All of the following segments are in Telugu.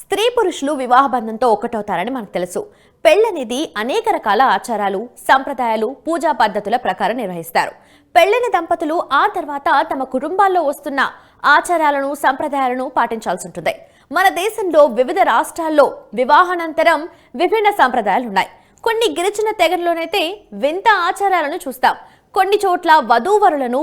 స్త్రీ పురుషులు వివాహ బంధంతో ఒకటవుతారని మనకు తెలుసు. పెళ్ళనేది అనేక రకాల ఆచారాలు సంప్రదాయాలు పూజా పద్ధతుల ప్రకారం నిర్వహిస్తారు. పెళ్ళని దంపతులు ఆ తర్వాత తమ కుటుంబాల్లో వస్తున్న ఆచారాలను సంప్రదాయాలను పాటించాల్సి ఉంటుంది. మన దేశంలో వివిధ రాష్ట్రాల్లో వివాహానంతరం విభిన్న సంప్రదాయాలు ఉన్నాయి కొన్ని గిరిజన తెగల్లోనైతే వింత ఆచారాలను చూస్తాం. కొన్ని చోట్ల వధూవరులను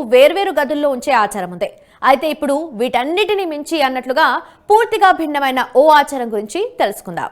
వేర్వేరు గదుల్లో ఉంచే ఆచారం ఉంది. అయితే ఇప్పుడు వీటన్నిటిని మించి అన్నట్లుగా పూర్తిగా భిన్నమైన ఓ ఆచారం గురించి తెలుసుకుందాం.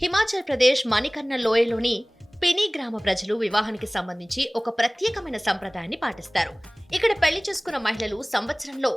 హిమాచల్ ప్రదేశ్ మణికర్ణ లోయలోని పిని గ్రామ ప్రజలు వివాహానికి సంబంధించి ఒక ప్రత్యేకమైన సంప్రదాయాన్ని పాటిస్తారు. ఇక్కడ పెళ్ళి చేసుకున్న మహిళలు సంవత్సరంలో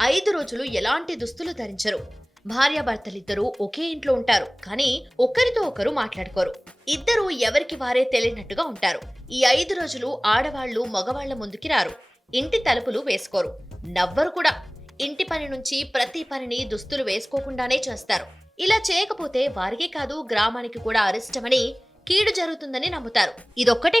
ఐదు రోజులు ఎలాంటి దుస్తులు ధరించరు. భార్యాభర్తలిద్దరూ ఒకే ఇంట్లో ఉంటారు కానీ ఒకరితో ఒకరు మాట్లాడుకోరు. ఇద్దరు ఎవరికి వారే తెలియనట్టుగా ఉంటారు. ఈ ఐదు రోజులు ఆడవాళ్ళు మగవాళ్ళ ముందుకి రారు. ఇంటి తలుపులు వేసుకోరు. నవ్వరు కూడా. ఇంటి పని నుంచి ప్రతి పనిని దుస్తులు వేసుకోకుండానే చేస్తారు. ఇలా చేయకపోతే వారికే కాదు గ్రామానికి కూడా అరిష్టమని కీడు జరుగుతుందని నమ్ముతారు. ఇదొక్కటే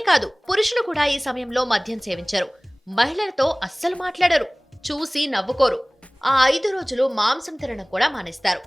కాదు పురుషులు కూడా ఈ సమయంలో మద్యం సేవించరు. మహిళలతో అస్సలు మాట్లాడరు. చూసి నవ్వుకోరు. ఆ ఐదు రోజులు మాంసం తినడం కూడా మానేస్తారు.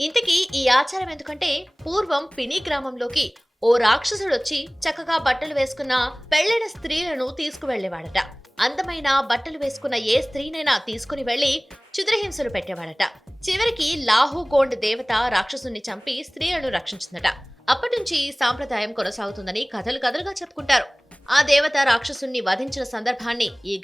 ఇంతకీ ఈ ఆచారం ఎందుకంటే పూర్వం పిని గ్రామంలోకి ఓ రాక్షసుడు వచ్చి చక్కగా బట్టలు వేసుకున్న పెళ్ళైన స్త్రీలను తీసుకువెళ్ళేవాడట అందమైన బట్టలు వేసుకున్న ఏ స్త్రీనైనా తీసుకుని వెళ్ళి చిత్రహింసలు పెట్టేవాడట. చివరికి లాహు గోండ్ దేవత రాక్షసుని చంపి స్త్రీలను రక్షించిందట. అప్పటి నుంచి ఈ సాంప్రదాయం కొనసాగుతుందని కథలు కథలుగా చెప్పుకుంటారు. ఆ దేవత రాక్షసుని వధించిన సందర్భాన్ని ఈ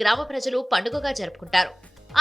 గ్రామ ప్రజలు పండుగగా జరుపుకుంటారు.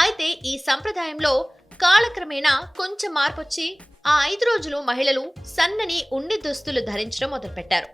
అయితే ఈ సంప్రదాయంలో కాలక్రమేణా కొంచెం మార్పొచ్చి ఆ ఐదు రోజులు మహిళలు సన్నని ఉన్ని దుస్తులు ధరించడం మొదలుపెట్టారు.